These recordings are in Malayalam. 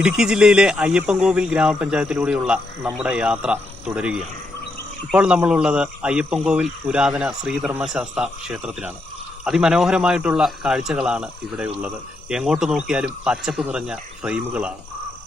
ഇടുക്കി ജില്ലയിലെ അയ്യപ്പൻകോവിൽ ഗ്രാമപഞ്ചായത്തിലൂടെയുള്ള നമ്മുടെ യാത്ര തുടരുകയാണ്. ഇപ്പോൾ നമ്മളുള്ളത് അയ്യപ്പൻകോവിൽ പുരാതന ശ്രീധർമ്മശാസ്ത്ര ക്ഷേത്രത്തിലാണ്. അതിമനോഹരമായിട്ടുള്ള കാഴ്ചകളാണ് ഇവിടെ ഉള്ളത്. എങ്ങോട്ട് നോക്കിയാലും പച്ചപ്പ് നിറഞ്ഞ ഫ്രെയിമുകളാണ്.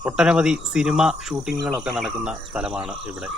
ഒട്ടനവധി സിനിമ ഷൂട്ടിങ്ങുകളൊക്കെ നടക്കുന്ന സ്ഥലമാണ് ഇവിടെ.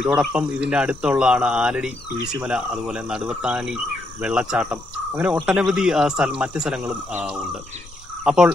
ഇതോടൊപ്പം ഇതിന്റെ അടുത്തുള്ളതാണ് ആലടി കുരിശുമല അതുപോലെ നടുവത്താനി വെള്ളച്ചാട്ടം അങ്ങനെ ഒട്ടനവധി മറ്റ് സ്ഥലങ്ങളും ഉണ്ട്. അപ്പോൾ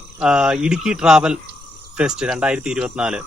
ഇടുക്കി ട്രാവൽ ഫെസ്റ്റ് രണ്ടായിരത്തി ഇരുപത്തിനാല്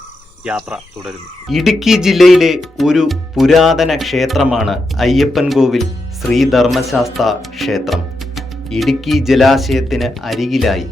യാത്ര തുടരുന്നു. ഇടുക്കി ജില്ലയിലെ ഒരു പുരാതന ക്ഷേത്രമാണ് അയ്യപ്പൻകോവിൽ ശ്രീ ധർമ്മശാസ്ത്ര ക്ഷേത്രം. ഇടുക്കി ജലാശയത്തിന് അരികിലായി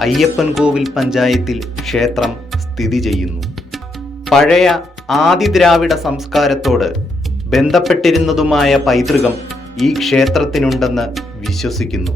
അയ്യപ്പൻകോവിൽ പഞ്ചായത്തിൽ ക്ഷേത്രം സ്ഥിതി ചെയ്യുന്നു. പഴയ ആദി ദ്രാവിഡ സംസ്കാരത്തോട് ബന്ധപ്പെട്ടിരുന്നതുമായ പൈതൃകം ഈ ക്ഷേത്രത്തിനുണ്ടെന്ന് വിശ്വസിക്കുന്നു.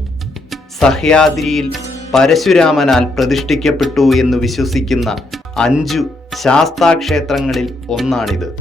സഹ്യാദ്രിയിൽ പരശുരാമനാൽ പ്രതിഷ്ഠിക്കപ്പെട്ടു എന്ന് വിശ്വസിക്കുന്ന അഞ്ചു ശാസ്താക്ഷേത്രങ്ങളിൽ ഒന്നാണിത്.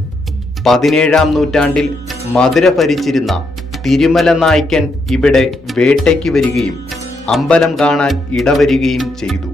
പതിനേഴാം നൂറ്റാണ്ടിൽ മധുര ഭരിച്ചിരുന്ന തിരുമല നായ്ക്കൻ ഇവിടെ വേട്ടയ്ക്ക് വരികയും അമ്പലം കാണാൻ ഇടവരികയും ചെയ്തു.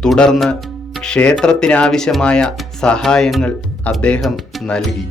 തുടർന്ന് ക്ഷേത്രത്തിനാവശ്യമായ സഹായങ്ങൾ അദ്ദേഹം നൽകി.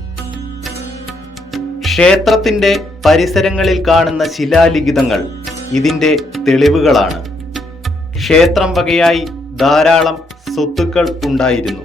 ക്ഷേത്രത്തിന്റെ പരിസരങ്ങളിൽ കാണുന്ന ശിലാലിഖിതങ്ങൾ ഇതിന്റെ തെളിവുകളാണ്. ക്ഷേത്രം വകയായി ധാരാളം സ്വത്തുക്കൾ ഉണ്ടായിരുന്നു.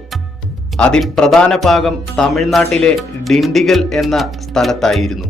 അതിൽ പ്രധാന ഭാഗം തമിഴ്നാട്ടിലെ ഡിണ്ടിഗൽ എന്ന സ്ഥലത്തായിരുന്നു.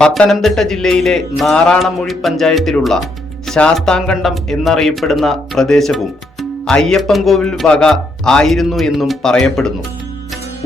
പത്തനംതിട്ട ജില്ലയിലെ നാറാണമൊഴി പഞ്ചായത്തിലുള്ള ശാസ്താങ്കണ്ടം എന്നറിയപ്പെടുന്ന പ്രദേശവും അയ്യപ്പൻകോവിൽ വക ആയിരുന്നു എന്നും പറയപ്പെടുന്നു.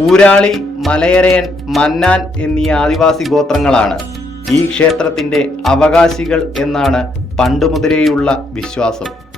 ഊരാളി മലയരയൻ മന്നാൻ എന്നീ ആദിവാസി ഗോത്രങ്ങളാണ് ഈ ക്ഷേത്രത്തിന്റെ അവകാശികൾ എന്നാണ് പണ്ടുമുതലേയുള്ള വിശ്വാസം.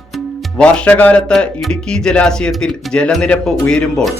വർഷകാലത്ത് ഇടുക്കി ജലാശയത്തിൽ ജലനിരപ്പ് ഉയരുമ്പോൾ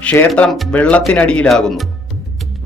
ക്ഷേത്രം വെള്ളത്തിനടിയിലാകുന്നു.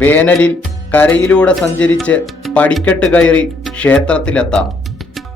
വേനലിൽ കരയിലൂടെ സഞ്ചരിച്ച് പടിക്കെട്ട് കയറി ക്ഷേത്രത്തിലെത്താം.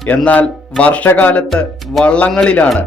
എന്നാൽ വർഷകാലത്ത് വള്ളങ്ങളിലാണ്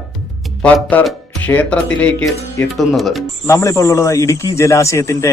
ഭക്തർ ക്ഷേത്രത്തിലേക്ക് എത്തുന്നത്. നമ്മളിപ്പോൾ ഉള്ളത് ഇടുക്കി ജലാശയത്തിന്റെ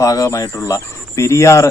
ഭാഗമായിട്ടുള്ള പെരിയാർ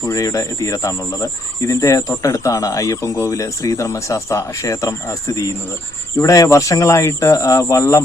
പുഴയുടെ തീരത്താണുള്ളത്. ഇതിന്റെ തൊട്ടടുത്താണ് അയ്യപ്പൻ കോവിൽ ശ്രീധർമ്മശാസ്ത്ര ക്ഷേത്രം സ്ഥിതി ചെയ്യുന്നത്. ഇവിടെ വർഷങ്ങളായിട്ട് വള്ളം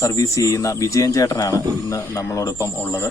സർവീസ് ചെയ്യുന്ന വിജയൻ ചേട്ടനാണ് ഇന്ന് നമ്മളോടൊപ്പം ഉള്ളത്.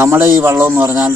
നമ്മുടെ ഈ വള്ളം എന്ന് പറഞ്ഞാൽ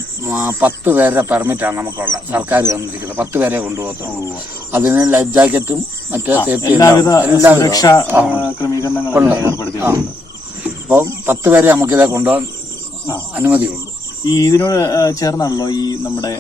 പത്ത് പേരുടെ പെർമിറ്റാണ് നമുക്കുള്ള സർക്കാർ തന്നിരിക്കുന്നത്. പത്ത് പേരെ കൊണ്ടുപോകത്തുള്ളൂ. അതിന് ലൈഫ് ജാക്കറ്റും മറ്റേ സേഫ്റ്റി എല്ലാവിധ ക്രമീകരണങ്ങളും ഏർപ്പെടുത്തിയിട്ടുണ്ട് അപ്പം പത്ത് പേരെ ഇതാ കൊണ്ടുപോകാൻ അനുമതിയുള്ളൂ. ഈ ഇതിനോട് ചേർന്നാണല്ലോ ഈ നമ്മുടെ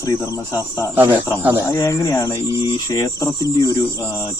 ശ്രീധർമ്മശാസ്ത്ര ക്ഷേത്രം. എങ്ങനെയാണ് ഈ ക്ഷേത്രത്തിന്റെ ഒരു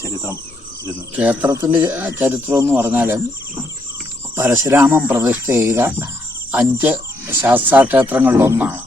ചരിത്രം ക്ഷേത്രത്തിന്റെ ചരിത്രം എന്ന് പറഞ്ഞാൽ പരശുരാമൻ പ്രതിഷ്ഠ ചെയ്ത അഞ്ച് ശാസ്താക്ഷേത്രങ്ങളിലൊന്നാണ്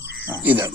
ഇത്.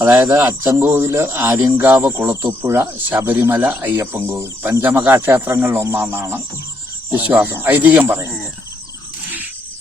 അതായത് അച്ചൻകോവിൽ ആര്യങ്കാവ് കുളത്തുപ്പുഴ ശബരിമല അയ്യപ്പൻകോവിൽ. പഞ്ചമകാ ക്ഷേത്രങ്ങളിൽ ഒന്നാണെന്നാണ് വിശ്വാസം ഐതിഹ്യം പറയുന്നത്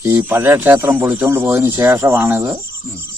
ഈ പഴയ ക്ഷേത്രം പൊളിച്ചുകൊണ്ട് പോയതിനു ശേഷമാണിത്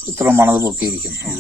ഇത്രയും പണത് പൊക്കിയിരിക്കുന്നത്.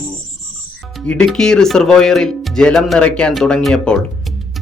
ഇടുക്കി റിസർവോയറിൽ ജലം നിറയ്ക്കാൻ തുടങ്ങിയപ്പോൾ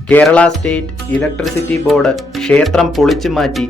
കേരള സ്റ്റേറ്റ് ഇലക്ട്രിസിറ്റി ബോർഡ് ക്ഷേത്രം പൊളിച്ചു മാറ്റി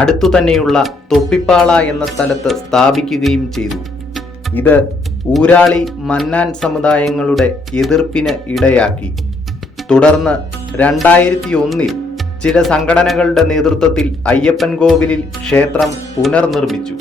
അടുത്തു തന്നെയുള്ള തൊപ്പിപ്പാള എന്ന സ്ഥലത്ത് സ്ഥാപിക്കുകയും ചെയ്തു. ഇത് ഊരാളി മന്നാൻ സമുദായങ്ങളുടെ എതിർപ്പിന് ഇടയാക്കി. തുടർന്ന് രണ്ടായിരത്തി ഒന്നിൽ ചില സംഘടനകളുടെ നേതൃത്വത്തിൽ അയ്യപ്പൻ കോവിലിൽ ക്ഷേത്രം പുനർനിർമ്മിച്ചു.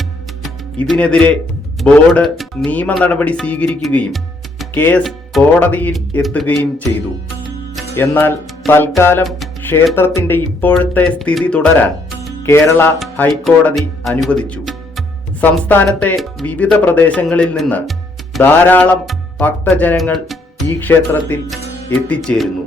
ഇതിനെതിരെ ബോർഡ് നിയമ നടപടി സ്വീകരിക്കുകയും കേസ് കോടതിയിൽ എത്തുകയും ചെയ്തു. എന്നാൽ തൽക്കാലം ക്ഷേത്രത്തിന്റെ ഇപ്പോഴത്തെ സ്ഥിതി തുടരാൻ കേരള ഹൈക്കോടതി അനുവദിച്ചു. സംസ്ഥാനത്തെ വിവിധ പ്രദേശങ്ങളിൽ നിന്ന് ധാരാളം ഭക്തജനങ്ങൾ ഈ ക്ഷേത്രത്തിൽ എത്തിച്ചേരുന്നു.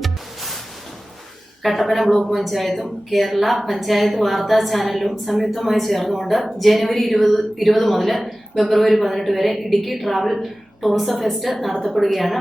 കട്ടപ്പന ബ്ലോക്ക് പഞ്ചായത്തും കേരള പഞ്ചായത്ത് വാർത്താ ചാനലും സംയുക്തമായി ചേർന്നുകൊണ്ട് ജനുവരി ഇരുപത് ഇരുപത് മുതൽ ഫെബ്രുവരി പതിനെട്ട് വരെ ഇടുക്കി ട്രാവൽ ടൂറിസം ഫെസ്റ്റ് നടത്തപ്പെടുകയാണ്.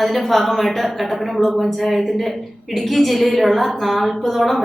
അതിന്റെ ഭാഗമായിട്ട് കട്ടപ്പന ബ്ലോക്ക് പഞ്ചായത്തിന്റെ ഇടുക്കി ജില്ലയിലുള്ള നാൽപ്പതോളം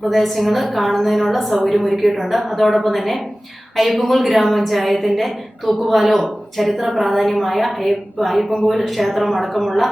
പ്രദേശങ്ങൾ കാണുന്നതിനുള്ള സൗകര്യം ഒരുക്കിയിട്ടുണ്ട്. അതോടൊപ്പം തന്നെ അയ്യപ്പങ്കോൽ ഗ്രാമപഞ്ചായത്തിന്റെ തൂക്കുപാലവും ചരിത്ര പ്രാധാന്യമായ അയ്യപ്പങ്കോൽ ക്ഷേത്രം അടക്കമുള്ള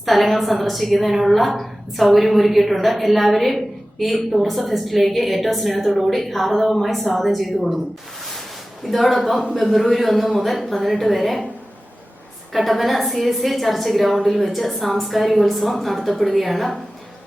സ്ഥലങ്ങൾ സന്ദർശിക്കുന്നതിനുള്ള സൗകര്യം ഒരുക്കിയിട്ടുണ്ട്. എല്ലാവരെയും ഈ ടൂറിസം ഫെസ്റ്റിലേക്ക് ഏറ്റവും സ്നേഹത്തോടുകൂടി ഹാർദവമായി സ്വാഗതം ചെയ്തുകൊള്ളുന്നു. ഇതോടൊപ്പം ഫെബ്രുവരി ഒന്ന് മുതൽ പതിനെട്ട് വരെ Kattappana C S C church ഗ്രൗണ്ടിൽ വെച്ച് സാംസ്കാരികോത്സവം നടത്തപ്പെടുകയാണ്.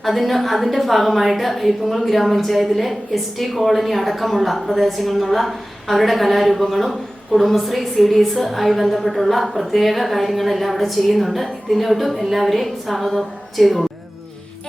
അതിന് അതിന്റെ ഭാഗമായിട്ട് അയ്യപ്പൻകുളം ഗ്രാമപഞ്ചായത്തിലെ എസ് ടി കോളനി അടക്കമുള്ള പ്രദേശങ്ങളിൽ നിന്നുള്ള അവരുടെ കലാരൂപങ്ങളും കുടുംബശ്രീ സി ഡി എസ് ആയി ബന്ധപ്പെട്ടുള്ള പ്രത്യേക കാര്യങ്ങളെല്ലാം അവിടെ ചെയ്യുന്നുണ്ട്. ഇതിനോട്ടും എല്ലാവരെയും സ്വാഗതം ചെയ്തോളൂ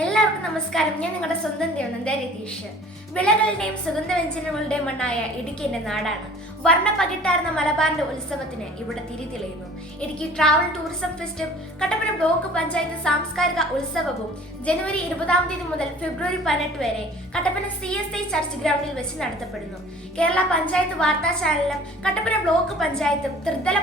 എല്ലാവർക്കും നമസ്കാരം. ഞാൻ നിങ്ങളുടെ സ്വന്തം ദേവനന്ദ രതീഷ് വിളകളുടെയും സുഗന്ധവ്യഞ്ജനങ്ങളുടെയും മണ്ണായ ഇടുക്കി നാടാണ്. വർണ പകിട്ടാർന്ന മലബാറിന്റെ ഉത്സവത്തിന് ഇവിടെ തിരി തെളിയുന്നു. ഇടുക്കി ട്രാവൽ ടൂറിസം ഫെസ്റ്റും കട്ടപ്പന ബ്ലോക്ക് പഞ്ചായത്ത് സാംസ്കാരിക ഉത്സവവും ജനുവരി ഇരുപതാം തീയതി മുതൽ ഫെബ്രുവരി പതിനെട്ട് വരെ Kattappana C S I church ഗ്രൗണ്ടിൽ വെച്ച് നടത്തപ്പെടുന്നു. കേരള പഞ്ചായത്ത് വാർത്താ ചാനലും കട്ടപ്പന ബ്ലോക്ക് പഞ്ചായത്തും ത്രിതല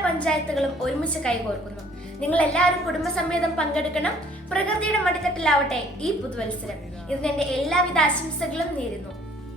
പഞ്ചായത്തുകളും ഒരുമിച്ച് കൈകോർക്കുന്നു. നിങ്ങൾ എല്ലാവരും കുടുംബസമേതം പങ്കെടുക്കണം. പ്രകൃതിയുടെ മടിത്തട്ടിലാവട്ടെ ഈ പുതുവത്സരം. ഇതിന് എന്റെ എല്ലാവിധ ആശംസകളും നേരുന്നു.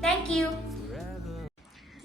താങ്ക് യു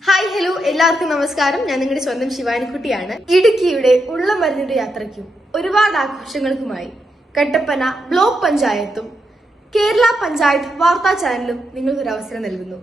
ഹായ് ഹലോ എല്ലാവർക്കും നമസ്കാരം. ഞാൻ നിങ്ങളുടെ സ്വന്തം ശിവാനിക്കുട്ടിയാണ്. ഇടുക്കിയുടെ ഉള്ള മരുന്നിന്റെ യാത്രയ്ക്കും ഒരുപാട് ആഘോഷങ്ങൾക്കുമായി കട്ടപ്പന ബ്ലോക്ക് പഞ്ചായത്തും കേരള പഞ്ചായത്ത് വാർത്താ ചാനലും നിങ്ങൾക്കൊരു അവസരം നൽകുന്നു.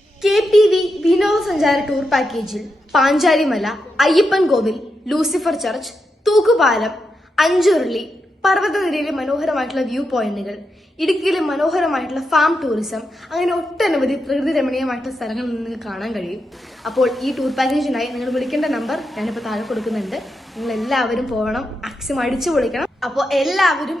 കെ പി വി വിനോദസഞ്ചാര ടൂർ പാക്കേജിൽ പാഞ്ചാലിമല അയ്യപ്പൻ കോവിൽ ലൂസിഫർ ചർച്ച് തൂക്കുപാലം അഞ്ചുരുളി പർവതനിരയിലെ മനോഹരമായിട്ടുള്ള വ്യൂ പോയിന്റുകൾ ഇടുക്കിയിലെ മനോഹരമായിട്ടുള്ള ഫാം ടൂറിസം അങ്ങനെ ഒട്ടനവധി പ്രകൃതി രമണീയമായിട്ടുള്ള സ്ഥലങ്ങൾ നിങ്ങൾക്ക് കാണാൻ കഴിയും. അപ്പോൾ ഈ ടൂർ പാക്കേജിനായി നിങ്ങൾ വിളിക്കേണ്ട നമ്പർ ഞാനിപ്പോൾ താഴെ കൊടുക്കുന്നുണ്ട്. നിങ്ങൾ എല്ലാവരും പോകണം മാക്സിമം അടിച്ചു പൊളിക്കണം. അപ്പോൾ എല്ലാവരും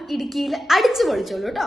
ഇടുക്കിയിൽ അടിച്ചു പൊളിച്ചോളൂ കേട്ടോ.